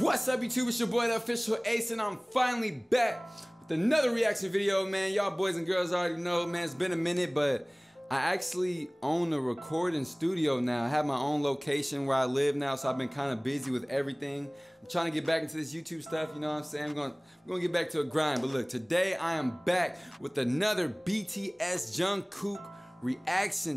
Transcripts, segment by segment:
What's up YouTube, it's your boy the official Ace and I'm finally back with another reaction video man. Y'all boys and girls already know man, it's been a minute but I actually own a recording studio now. I have my own location where I live now so I've been kind of busy with everything. I'm trying to get back into this YouTube stuff, you know what I'm saying? I'm going, to get back to a grind but look, today I am back with another BTS Jungkook reaction.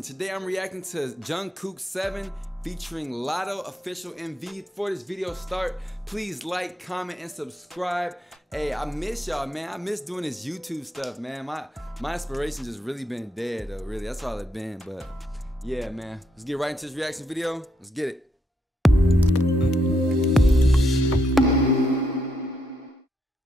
Today I'm reacting to Jungkook 7 featuring Latto Official MV. Before this video start, please like, comment, and subscribe. Hey, I miss y'all, man. I miss doing this YouTube stuff, man. My my inspiration just really been dead, though, really. That's all it been, but yeah, man. Let's get right into this reaction video. Let's get it.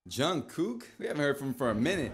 Jungkook? We haven't heard from him for a minute.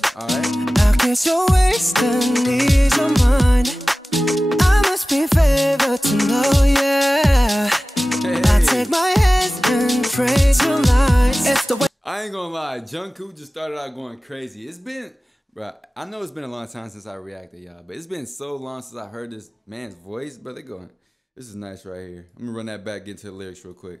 Gonna lie, Jungkook just started out going crazy. It's been, bro. I know it's been a long time since I reacted, y'all, but it's been so long since I heard this man's voice, But They going, this is nice right here. I'm gonna run that back, get into the lyrics real quick.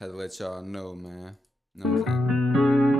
Had to let y'all know, man. Know what I'm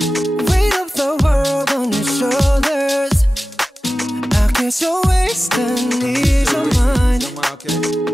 Weight of the world on your shoulders. I guess you're wasting ease of mind.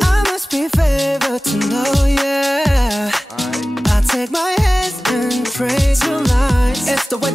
I must be favored to know, yeah.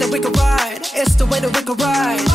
That we could ride. It's the way that we could ride.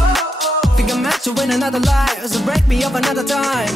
Think I'm meant to win another life, so break me up another time.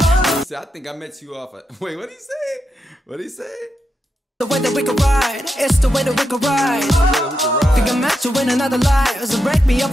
See, I think I met you off. Of, wait, what did he say? What did he say? The way that we could ride. It's the way that we could ride. Think ride. meant to win another life, so break me up.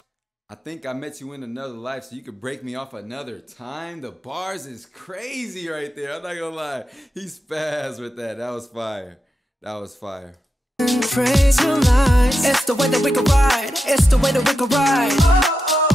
I think I met you in another life, so you could break me off another time. The bars is crazy right there. I'm not gonna lie. He's fast with that. That was fire. That was fire. Your lines. It's the way that we could ride. It's the way that we could ride.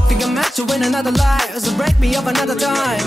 Think I'm meant to win another life, so break me up another time.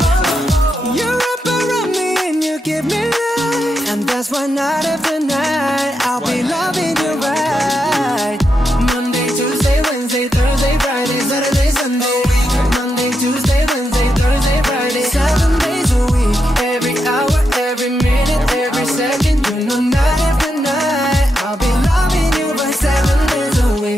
You wrap around me and you give me life. And that's why night after night, I'll be loving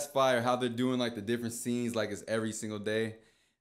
that's fire. How they're doing like the different scenes, like it's every single day.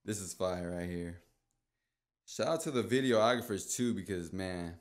This is fire right here. Shout out to the videographers too, because man,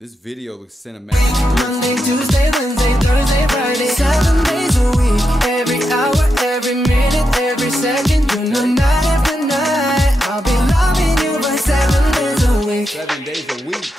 this video looks cinematic. Monday, Tuesday, Wednesday, Thursday, Friday. Seven days a week. Every hour, every minute, every second. You know, night after night. I'll be loving you right seven days a week. Seven days a week.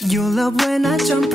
You love when I jump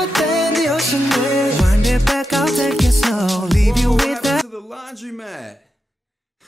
Deeper than the ocean is. Wind it back, I'll take it slow. Leave you with that. to the laundromat?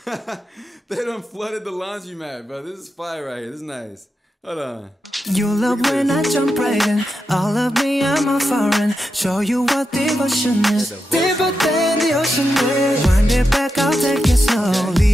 they done flooded the laundromat, bro. This is fire right here. This is nice. Hold on. You love when I jump right in. All of me, I'm a foreign. Show you what devotion is. Deeper than the ocean is. Wind it back, I'll take it slow. Leave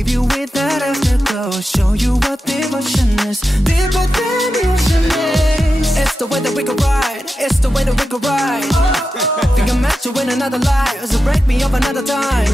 way ride. Think meant to win another life, so break me up another time.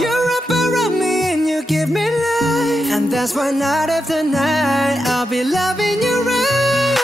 You around me and you give me life, and that's why night after night I'll be loving you right.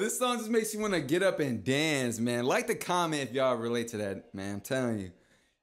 This song just makes you want to get up and dance, man. Like the comment if y'all relate to that, man. I'm telling you.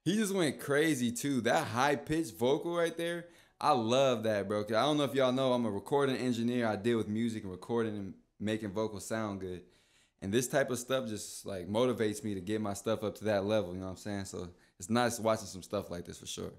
He just went crazy too. That high pitched vocal right there. I love that, bro. I don't know if y'all know, I'm a recording engineer. I deal with music and recording and making vocals sound good. And this type of stuff just like motivates me to get my stuff up to that level. You know what I'm saying? So it's nice watching some stuff like this for sure.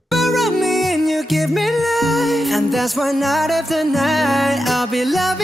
You give me life, and that's why night after night I'll be loving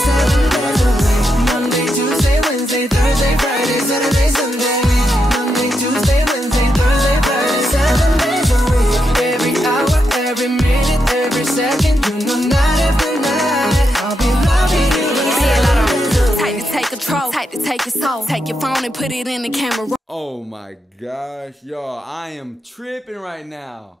take your soul. Take your phone and put it in the camera. Oh my gosh, y'all, I am tripping right now.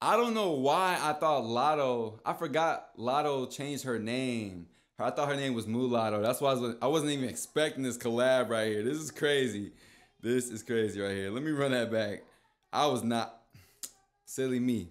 I don't know why I thought Latto, I forgot Latto changed her name. I thought her name was Mulatto. That's why I, was, I wasn't even expecting this collab right here. This is crazy. This is crazy right here. Let me run that back. I was not silly me.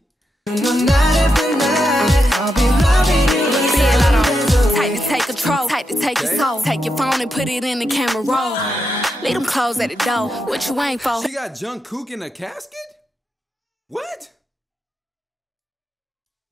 Control, type to take your soul. Take your phone and put it in the camera roll. Leave them clothes at the door. What you ain't for? She got junk Jungkook in a casket? What?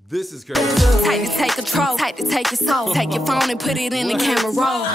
This is crazy. Type to take control, type to take your soul. Take your phone and put it in the camera roll.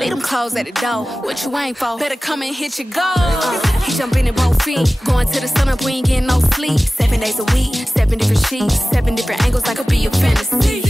Leave them clothes at the door. What you ain't for? Better come and hit your goal. Uh, he jumping in both feet. Going to the sun up, we ain't getting no sleep. Seven days a week, seven different sheets, seven different angles. I could be your fantasy.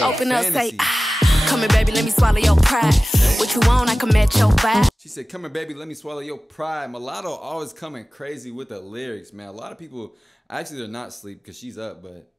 Open up, say ah. Come here, baby, let me swallow your pride. What you want, I can match your vibe. She said, Come here, baby, let me swallow your pride. Mulatto always coming crazy with the lyrics, man. A lot of people actually they're not asleep because she's up, but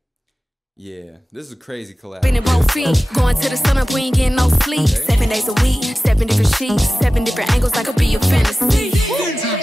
yeah, this is a crazy collab. Been in both feet, going to the sun up, we ain't getting no sleep. Okay. Seven days a week, seven different sheets, seven different angles, I could be your fantasy.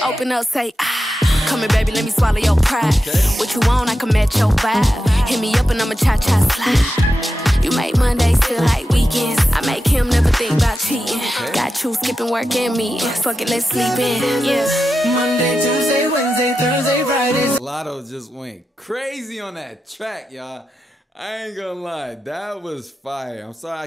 Open up, say ah. Come here, baby, let me swallow your pride. Okay. What you want, I can match your vibe. Hit me up and I'ma cha cha slide. You make Mondays feel like weekends. I make him never think about cheating. Okay. Got you skipping work and me. Fuck it, let's sleep in. Yeah. Monday, Tuesday, Wednesday, Thursday, Friday. Latto just went crazy on that track, y'all. I ain't gonna lie, that was fire. I'm sorry I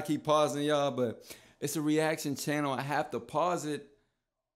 keep pausing y'all, but it's a reaction channel. I have to pause it,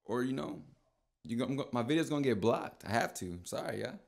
or you know, you go, my video's gonna get blocked. I have to. I'm sorry, y'all.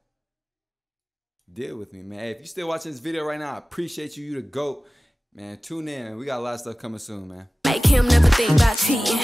Deal with me, man. Hey, if you're still watching this video right now, I appreciate you. You the goat, man. Tune in. We got a lot of stuff coming soon, man. Make him never think about cheating.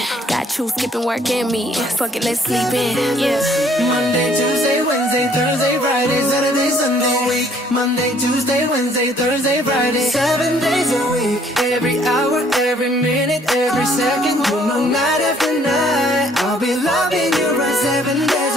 You skipping work and me. Fuck it, let's sleep in. Yeah. Monday, Tuesday, Wednesday, Thursday, Friday, Saturday, Sunday, week. Monday, Tuesday, Wednesday, Thursday, Friday, seven days a week. Every hour, every minute, every second, you know, night after night. I'll be loving you right seven days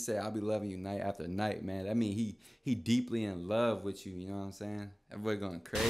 said, I'll be loving you night after night, man. That mean he he deeply in love with you, you know what I'm saying? Everybody going crazy.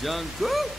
Jungkook!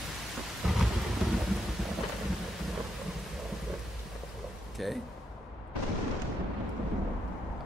Okay.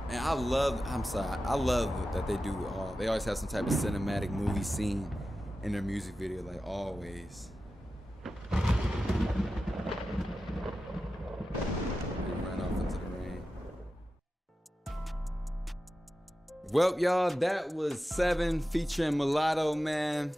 And I love, I'm sorry, I love that they do all, they always have some type of cinematic movie scene in their music video, like always. Well, y'all, that was seven featuring Mulatto, man.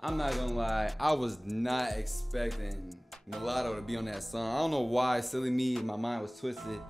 I'm not gonna lie, I was not expecting Mulatto to be on that song. I don't know why, silly me, my mind was twisted.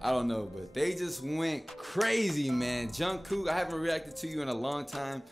I don't know, but they just went crazy, man. Jungkook, I haven't reacted to you in a long time,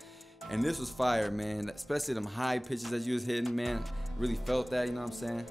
and this was fire, man. Especially them high pitches that you was hitting, man. Really felt that, you know what I'm saying?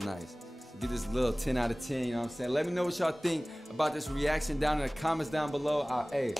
Nice. Get this little 10 out of 10, you know what I'm saying? Let me know what y'all think about this reaction down in the comments down below. I, hey,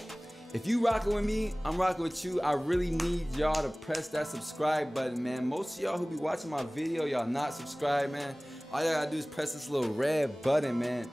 if you rocking with me, I'm rocking with you. I really need y'all to press that subscribe button, man. Most of y'all who be watching my video, y'all not subscribed, man. All y'all gotta do is press this little red button, man.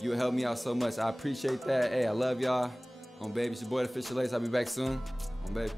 You'll help me out so much. I appreciate that. Hey, I love y'all. On baby, it's your boy, the Official Ace. I'll be back soon. On baby.